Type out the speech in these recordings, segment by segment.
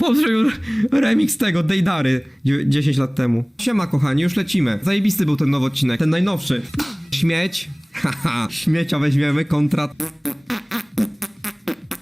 Chłop zrobił remix tego, Dejdary, dzie- 10 lat temu. Siema kochani, już lecimy. Zajebisty był ten nowy odcinek, ten najnowszy. Śmieć, haha, śmiecia weźmiemy, kontra...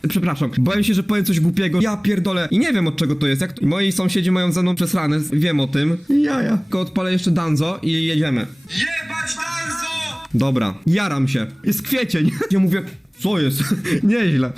Przepraszam, boję się, że powiem coś głupiego. Ja pierdolę i nie wiem od czego to jest. Jak to... Moi sąsiedzi mają ze mną przesrane, wiem o tym. Ja, ja. Tylko odpalę jeszcze Danzo i jedziemy. Jebać Danzo! Dobra, jaram się. Jest kwiecień. Ja mówię, co jest? Nieźle.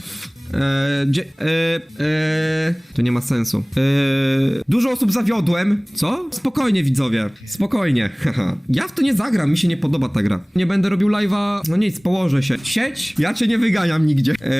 Eee, eee, eee, to nie ma sensu. Eee, dużo osób zawiodłem. Co? Spokojnie, widzowie. Spokojnie. Haha. ja w to nie zagram, mi się nie podoba ta gra. Nie będę robił live'a. No nic, położę się. Sieć? Ja cię nie wyganiam nigdzie. Eee,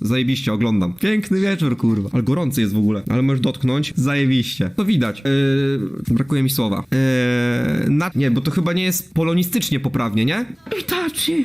zajebiście, oglądam. Piękny wieczór, kurwa. Ale gorący jest w ogóle. Ale możesz dotknąć. Zajebiście. To widać. Eee, brakuje mi słowa. Eee, na... Nie, bo to chyba nie jest polonistycznie poprawnie, nie? Itachi.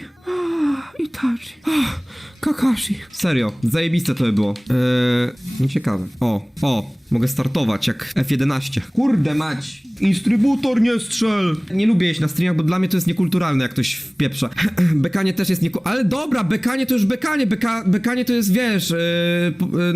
Itachi. Ah, Kakashi. Serio, zajebiste to by było. Eee, nieciekawe. O, o, mogę startować jak F11. Kurde mać. Instrybutor nie strzel! Nie lubię jeść na streamach, bo dla mnie to jest niekulturalne, jak ktoś wpieprza. bekanie też jest nieku... Ale dobra, bekanie to już bekanie. Beka... Bekanie to jest, wiesz, yy,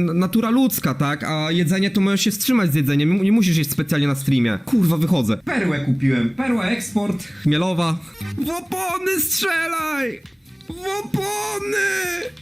yy, natura ludzka, tak? A jedzenie to możesz się wstrzymać z jedzeniem. Nie musisz jeść specjalnie na streamie. Kurwa, wychodzę. Perłę kupiłem. Perła eksport. Chmielowa. W opony strzelaj! W opony!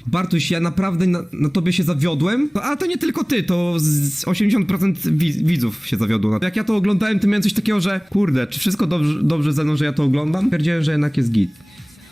Bartuś, ja naprawdę na, na tobie się zawiodłem. A to nie tylko ty, to z 80% wi- widzów się zawiodło. Jak ja to oglądałem, to miałem coś takiego, że kurde, czy wszystko dobrze, dobrze ze mną, że ja to oglądam? Powiedziałem, że jednak jest git.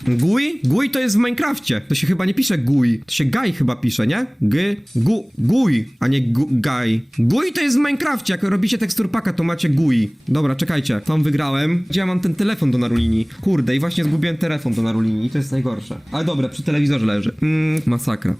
GUI? GUI to jest w Minecrafcie. To się chyba nie pisze GUI. To się GAI chyba pisze, nie? G, gu, GUI, a nie gu, GAI. GUI to jest w Minecrafcie. Jak robicie teksturpaka, to macie GUI. Dobra, czekajcie. Tam wygrałem. Gdzie ja mam ten telefon do Narulini? Kurde, i właśnie zgubiłem telefon do Narulini. To jest najgorsze. Ale dobra, przy telewizorze leży. Mm, masakra.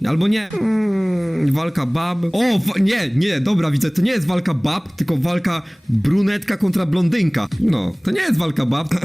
Yy, albo nie. Mm, walka bab. O, wa- nie, nie, dobra, widzę. To nie jest walka bab, tylko walka brunetka kontra blondynka. No, to nie jest walka bab.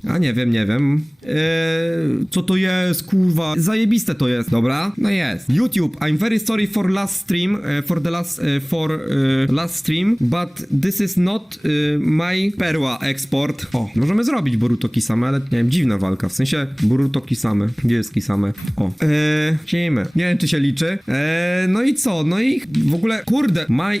A nie wiem, nie wiem. Eee, co to jest, kurwa? Zajebiste to jest, dobra? No jest. YouTube, I'm very sorry for last stream, e, for the last, e, for e, last stream, but this is not my perła export. O, możemy zrobić Boruto Kisame, ale nie wiem, dziwna walka, w sensie Boruto Kisame. Gdzie Kisame? O. Eee, siejmy. Nie wiem, czy się liczy. Eee, no i co? No i w ogóle, kurde, my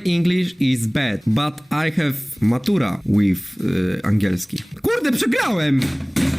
English is bad, but I have matura with angielski. Kurde, przegrałem!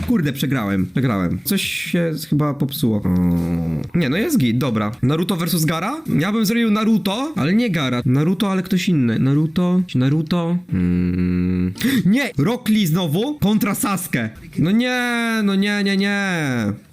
Kurde, przegrałem, przegrałem. Coś się chyba popsuło. Mm. Nie, no jest git, dobra. Naruto versus Gara? Ja bym zrobił Naruto, ale nie Gara. Naruto, ale ktoś inny. Naruto, Naruto. Mm. Nie! Rock Lee znowu kontra Sasuke. No nie, no nie, nie, nie.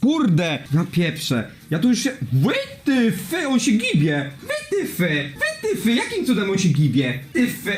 Kurde! Ja pieprzę. Ja tu już się... Wytyfy, on się gibie! Wytyfy! Wytyfy! Jakim cudem on się gibie? Tyfy!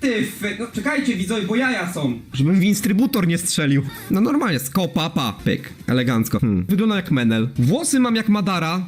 Ty, fe... no czekajcie widzowie, bo jaja są. Żebym w instrybutor nie strzelił. No normalnie, skopapa, pyk, elegancko. Hmm. Wygląda jak Menel. Włosy mam jak Madara.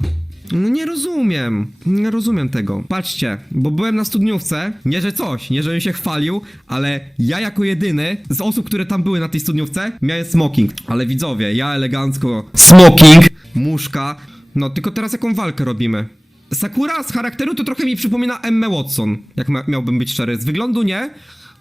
No nie rozumiem, nie rozumiem tego. Patrzcie, bo byłem na studniówce, nie że coś, nie żebym się chwalił, ale ja jako jedyny z osób, które tam były na tej studniówce, miałem smoking. Ale widzowie, ja elegancko smoking, muszka. No tylko teraz jaką walkę robimy? Sakura z charakteru to trochę mi przypomina Emmę Watson, jak miałbym być szczery. Z wyglądu nie,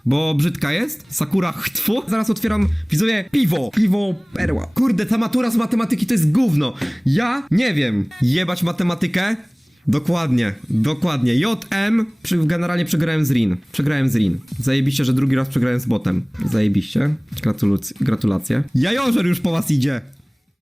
bo brzydka jest. Sakura chtwu. Zaraz otwieram, widzowie, piwo. Piwo perła. Kurde, ta matura z matematyki to jest gówno. Ja nie wiem. Jebać matematykę? Dokładnie, dokładnie. JM, przy, generalnie przegrałem z Rin. Przegrałem z Rin. Zajebiście, że drugi raz przegrałem z botem. Zajebiście. Gratuluc- gratulacje. Jajożer już po was idzie.